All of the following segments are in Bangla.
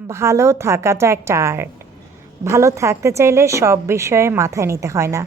ভালো থাকাটা একটা আর্ট। ভালো থাকতে চাইলে সব বিষয়ে মাথায় নিতে হয় না।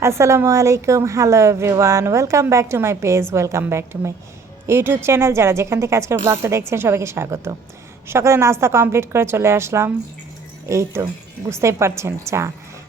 আসসালামু আলাইকুম, hello everyone, welcome back to my page, welcome back to my YouTube channel. যারা যেখান থেকে আজকের ব্লগটা দেখছেন, সবাইকে স্বাগত। সকালে নাস্তা কমপ্লিট করে চলে আসলাম। এই তো, বুঝতেই পারছেন, চা।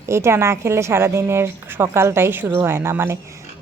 এটা না খেলে সারাদিনের সকালটাই শুরু হয় না। মানে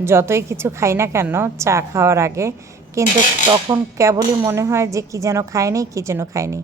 যতই কিছু খাই না কেন, চা খাওয়ার আগে। কিন্তু তখন কেবলই মনে হয় যে কি যেন খাইনি, কি যেন খাইনি।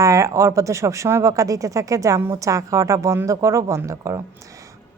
আর অর্প তো সবসময় বকা দিতে থাকে যে, আম্মু, চা খাওয়াটা বন্ধ করো বন্ধ করো।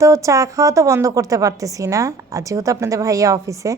তো চা খাওয়া তো বন্ধ করতে পারতেছি না। আর যেহেতু আপনাদের ভাইয়া অফিসে,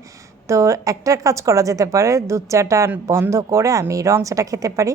তো একটা কাজ করা যেতে পারে, দুধ চাটা বন্ধ করে আমি রং চাটা খেতে পারি।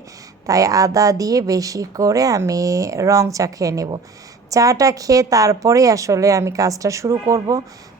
তাই আদা দিয়ে বেশি করে আমি রং চা খেয়ে নেব। চাটা খেয়ে তারপরে আসলে আমি কাজটা শুরু করব।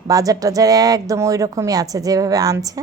বাজার টাজার একদম ওই রকমই আছে, যেভাবে আনছে।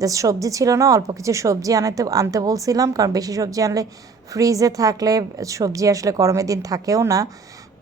জাস্ট সবজি ছিল না, অল্প কিছু সবজি আনাতে আনতে বলছিলাম, কারণ বেশি সবজি আনলে ফ্রিজে থাকলে, সবজি আসলে গরমের দিন থাকেও না।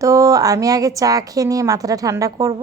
তো আমি আগে চা খেয়ে নিয়ে মাথাটা ঠান্ডা করব,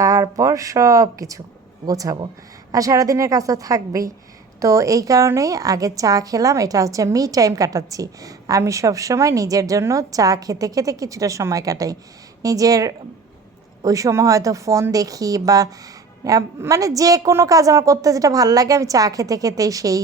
তারপর সব কিছু গোছাবো। আর সারাদিনের কাজ তো থাকবেই। তো এই কারণেই আগে চা খেলাম, এটা হচ্ছে মি টাইম কাটাচ্ছি। আমি সব সময় নিজের জন্য চা খেতে খেতে কিছুটা সময় কাটাই। নিজের, ওই সময় হয়তো ফোন দেখি বা মানে যে কোনো কাজ আমার করতে যেটা ভালো লাগে আমি চা খেতে খেতেই সেই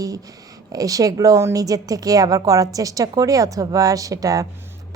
সেগুলো নিজের থেকে আবার করার চেষ্টা করি অথবা সেটা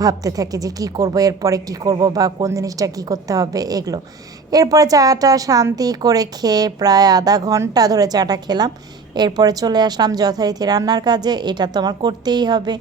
ভাবতে থাকি যে কি করব, এরপরে কি করব বা কোন জিনিসটা কি করতে হবে, এগুলো। এরপরে চাটা শান্তি করে খেয়ে প্রায় আধা ঘণ্টা ধরে চাটা খেলাম। এরপরে চলে আসলাম যথারীতি রান্নার কাজে, এটা তো আমার করতেই হবে,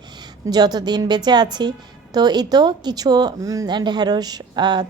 যতদিন বেঁচে আছি। তো এই তো কিছু ঢেঁড়স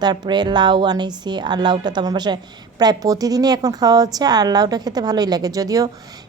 তারপরে লাউ আনিছি। আর লাউটা তো আমার বাসায় প্রায় প্রতিদিনই এখন খাওয়া হচ্ছে, আর লাউটা খেতে ভালোই লাগে। যদিও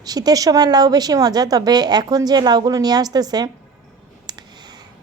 শীতের সময় লাউ বেশি মজা, তবে এখন যে লাউগুলো নিয়ে আসতেছে,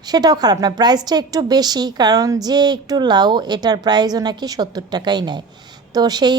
সেটাও খারাপ না। প্রাইসটা একটু বেশি, কারণ যে একটু লাউ, এটার প্রাইসও নাকি সত্তর টাকাই নেয়। তো সেই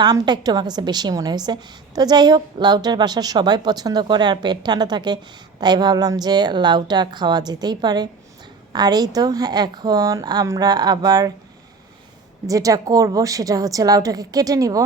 দামটা একটু আমার কাছে বেশি মনে হয়েছে। তো যাই হোক, লাউটার বাসার সবাই পছন্দ করে আর পেট ঠান্ডা থাকে, তাই ভাবলাম যে লাউটা খাওয়া যেতেই পারে। আর এই তো, এখন আমরা আবার যেটা করব, সেটা হচ্ছে লাউটাকে কেটে নিব।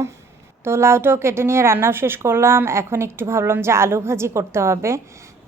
তো লাউটাও কেটে নিয়ে রান্নাও শেষ করলাম। এখন একটু ভাবলাম যে আলু ভাজি করতে হবে।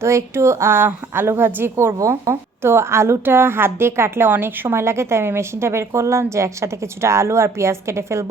তো একটু আলু ভাজি করব। তো আলুটা হাত দিয়ে কাটলে অনেক সময় লাগে, তাই আমি মেশিনটা বের করলাম যে একসাথে কিছুটা আলু আর পেঁয়াজ কেটে ফেলব।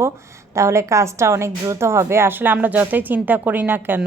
তাহলে কাজটা অনেক দ্রুত হবে। আসলে আমরা যতই চিন্তা করি না কেন,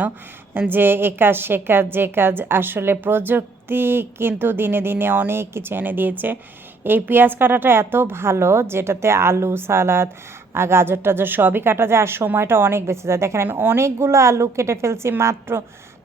যে এ কাজ, সে কাজ, যে কাজ, আসলে প্রযুক্তি কিন্তু দিনে দিনে অনেক কিছু এনে দিয়েছে। এই পেঁয়াজ কাটাটা এত ভালো যেটাতে আলু, সালাদ আর গাজর টাজর সবই কাটা যায় আর সময়টা অনেক বেঁচে যায়। দেখেন আমি অনেকগুলো আলু কেটে ফেলছি মাত্র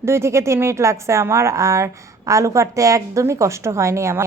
দুই থেকে তিন মিনিট লাগছে আমার, আর আলু কাটতে একদমই কষ্ট হয়নি আমার।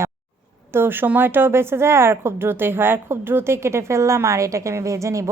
তো সময়টাও বেঁচে যায় আর খুব দ্রুতই হয়। আর খুব দ্রুতই কেটে ফেললাম আর এটাকে আমি ভেজে নিব।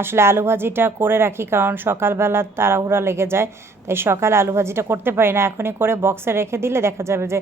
আসলে আলু ভাজিটা করে রাখি কারণ সকালবেলা তাড়াহুড়া লেগে যায়। তাই সকালে আলু ভাজিটা করতে পারি না। এখনই করে বক্সে রেখে দিলে দেখা যাবে যে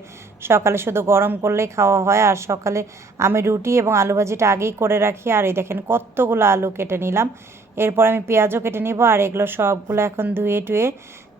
সকালে শুধু গরম করলেই খাওয়া হয় আর সকালে আমি রুটি এবং আলু ভাজিটা আগেই করে রাখি। আর এই দেখেন কতগুলো আলু কেটে নিলাম। এরপর আমি পেঁয়াজও কেটে নিব আর এগুলো সবগুলো এখন ধুয়ে টুয়ে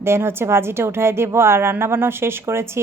দেন হচ্ছে ভাজিটা উঠাই দেবো। আর রান্নাবান্নাও শেষ করেছি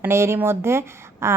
মানে এরই মধ্যে।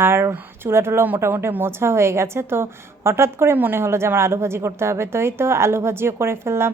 আর চুলা টুলাও মোটামুটি মোছা হয়ে গেছে। তো হঠাৎ করে মনে হলো যে আমার আলু ভাজি করতে হবে। তো এই তো আলু ভাজিও করে ফেললাম।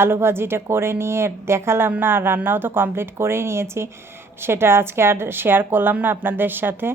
আলু ভাজিটা করে নিয়ে দেখালাম না, আর রান্নাও তো কমপ্লিট করেই নিয়েছি। সেটা আজকে আর শেয়ার করলাম না আপনাদের সাথে।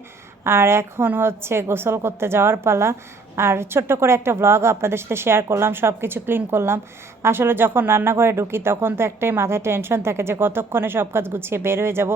আর এখন হচ্ছে গোসল করতে যাওয়ার পালা। আর ছোট্ট করে একটা ব্লগ আপনাদের সাথে শেয়ার করলাম সব কিছু ক্লিন করলাম। আসলে যখন রান্নাঘরে ঢুকি, তখন তো একটাই মাথায় টেনশন থাকে যে কতক্ষণে সব কাজ গুছিয়ে বের হয়ে যাব।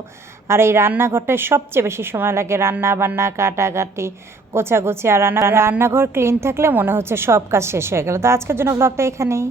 আর এই রান্নাঘরটায় সবচেয়ে বেশি সময় লাগে রান্না বান্না, কাটাকাটি, গোছাগুছি আর রান্না রান্নাঘর ক্লিন থাকলে মনে হচ্ছে সব কাজ শেষ হয়ে গেল। তো আজকের জন্য ব্লগটা এখানেই।